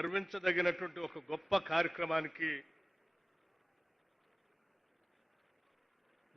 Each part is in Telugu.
గర్వించదగినటువంటి ఒక గొప్ప కార్యక్రమానికి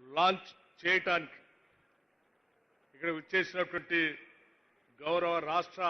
లాంచ్ చేయటానికి ఇక్కడ విచ్చేసినటువంటి గౌరవ రాష్ట్ర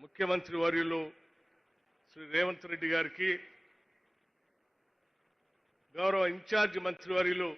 ముఖ్యమంత్రి వర్యులు శ్రీ రేవంత్ రెడ్డి గారికి గౌరవ ఇన్ఛార్జ్ మంత్రివర్యులు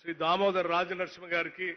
శ్రీ దామోదర్ రాజనరసింహ గారికి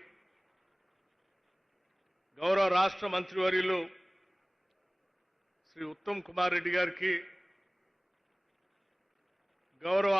గౌరవ రాష్ట్ర మంత్రివర్యులు శ్రీ ఉత్తమ్ కుమార్ రెడ్డి గారికి గౌరవ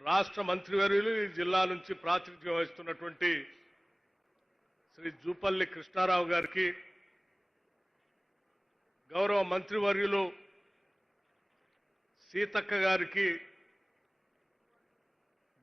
రాష్ట్ర మంత్రివర్యులు ఈ జిల్లా నుంచి ప్రాతినిధ్యం వహిస్తున్నటువంటి శ్రీ జూపల్లి కృష్ణారావు గారికి గౌరవ మంత్రివర్యులు సీతక్క గారికి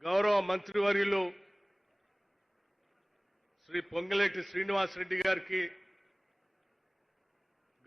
గౌరవ మంత్రివర్యులు శ్రీ పొంగలేటి శ్రీనివాసరెడ్డి గారికి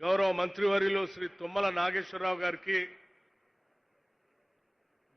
గౌరవ మంత్రివర్యులు శ్రీ తుమ్మల నాగేశ్వరరావు గారికి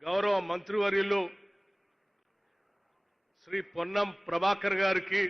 గౌరవ మంత్రివర్యులు శ్రీ పొన్నం ప్రభాకర్ గారికి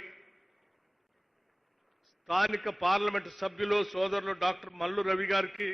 స్థానిక పార్లమెంటు సభ్యులు సోదరులు డాక్టర్ మల్లు రవి గారికి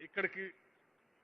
ఇక్కడికి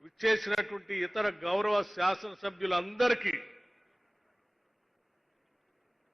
విచ్చేసినటువంటి ఇతర గౌరవ శాసనసభ్యులందరికీ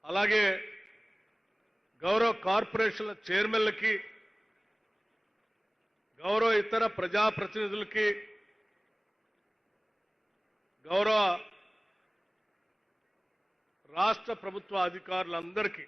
అలాగే గౌరవ కార్పొరేషన్ల చైర్మన్లకి గౌరవ ఇతర ప్రజాప్రతినిధులకి గౌరవ రాష్ట్ర ప్రభుత్వ అధికారులందరికీ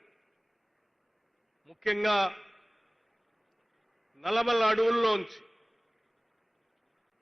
ముఖ్యంగా నలమల అడవుల్లోంచి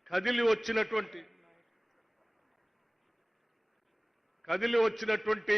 కదిలి వచ్చినటువంటి కదిలి వచ్చినటువంటి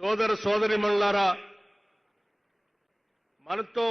సోదర సోదరిమణులారా మనతో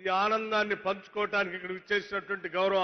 ఈ ఆనందాన్ని పంచుకోవటానికి ఇక్కడ విచ్చేసినటువంటి గౌరవ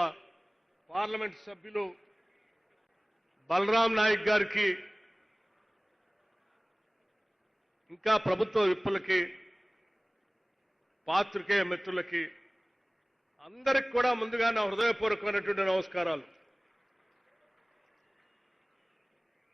పార్లమెంట్ సభ్యులు బలరాం నాయక్ గారికి ఇంకా ప్రభుత్వ విప్పులకి పాత్రికేయ మిత్రులకి అందరికి కూడా ముందుగా నా హృదయపూర్వకమైనటువంటి నమస్కారాలు.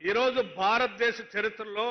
ఈరోజు భారతదేశ చరిత్రలో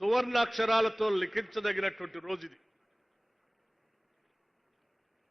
సువర్ణాక్షరాలతో లిఖించదగినటువంటి రోజు ఇది.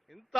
ఇంత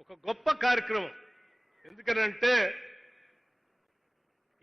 ఒక గొప్ప కార్యక్రమం. ఎందుకనంటే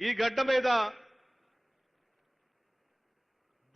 ఈ గడ్డ మీద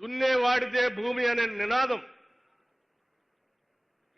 దున్నేవాడిదే భూమి అనే నినాదం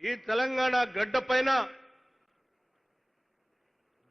ఈ తెలంగాణ గడ్డ పైన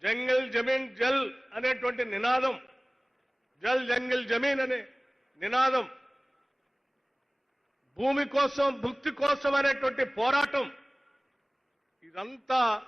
జంగల్ జమీన్ జల్ అనేటువంటి నినాదం. జల్ జంగిల్ జమీన్ అనే నినాదం. భూమి కోసం భుక్తి కోసం అనేటువంటి పోరాటం. ఇదంతా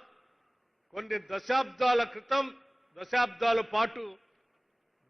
కొన్ని దశాబ్దాల క్రితం దశాబ్దాల పాటు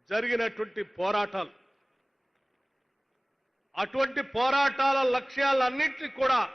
జరిగినటువంటి పోరాటాలు. అటువంటి పోరాటాల లక్ష్యాలన్నింటినీ కూడా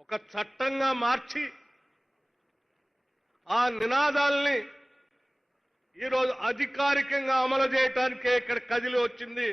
ఒక చట్టంగా మార్చి ఆ నినాదాల్ని ఈరోజు అధికారికంగా అమలు చేయటానికే ఇక్కడ కదిలి వచ్చింది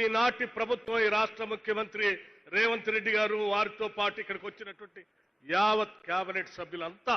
ఈనాటి ప్రభుత్వం ఈ రాష్ట్ర ముఖ్యమంత్రి రేవంత్ రెడ్డి గారు వారితో పాటు ఇక్కడికి వచ్చినటువంటి యావత్ కేబినెట్ సభ్యులంతా.